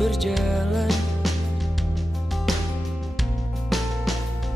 berjalan.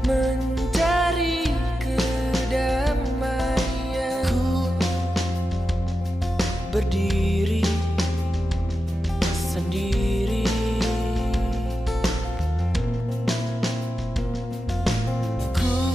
Mencari kedamaian. Ku berdiri sendiri. Ku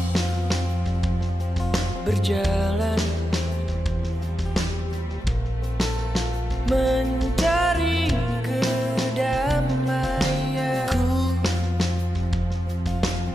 berjalan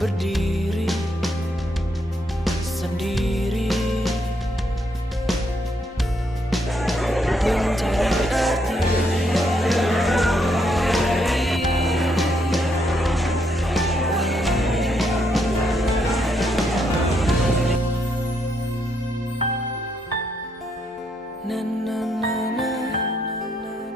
berdiri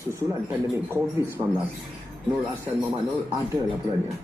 susulan pandemik COVID-19, Nur Hasan Muhammad Nur ada laporannya.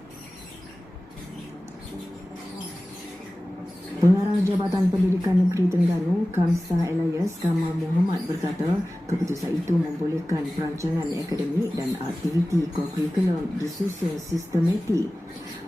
Pengarah Jabatan Pendidikan Negeri Terengganu, Kamsah Elias Kamal Muhammad berkata, keputusan itu membolehkan perancangan akademik dan aktiviti kurikulum disusun sistematik.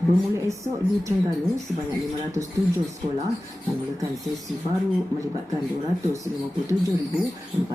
Bermula esok di Terengganu, sebanyak 507 sekolah memulakan sesi baru melibatkan 257,423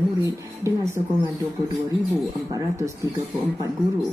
murid dengan sokongan 22,434 guru.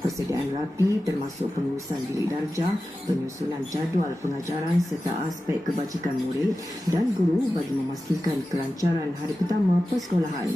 Persediaan rapi termasuk pengurusan bilik darjah, penyusunan jadual pengajaran serta aspek kebajikan murid dan guru bagi memastikan kelancaran hari pertama persekolahan.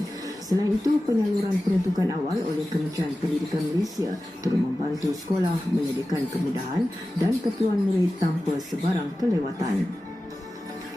Selain itu, penyaluran peruntukan awal oleh Kementerian Pendidikan Malaysia turut membantu sekolah menyediakan kemudahan dan keperluan murid tanpa sebarang kelewatan.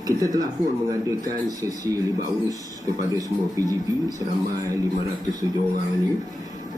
Kita telah pun mengadakan sesi libat urus kepada semua PGP seramai 507 orang ini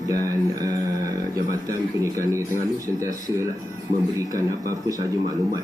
dan uh, Jabatan Pendidikan Negeri Terengganu sentiasa lah memberikan apa-apa sahaja maklumat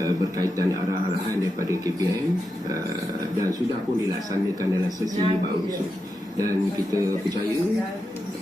uh, berkaitan arah-arahan daripada KPM uh, dan sudah pun dilaksanakan dalam sesi libat urus ini. Dan kita percaya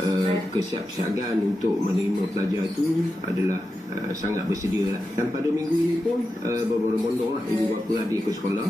uh, kesiapsiagaan untuk menerima pelajar itu adalah uh, sangat bersedia lah. Dan pada minggu ini pun uh, berbondong-bondong lah ibu bapa adik ke sekolah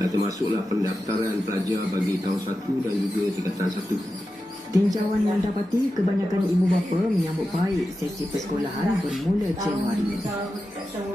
uh, termasuklah pendaftaran pelajar bagi tahun 1 dan juga tingkatan 1. Tinjauan yang dapati kebanyakan ibu bapa menyambut baik sesi persekolahan bermula Januari.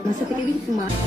Masa PKP kemarin,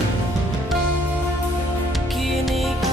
Kini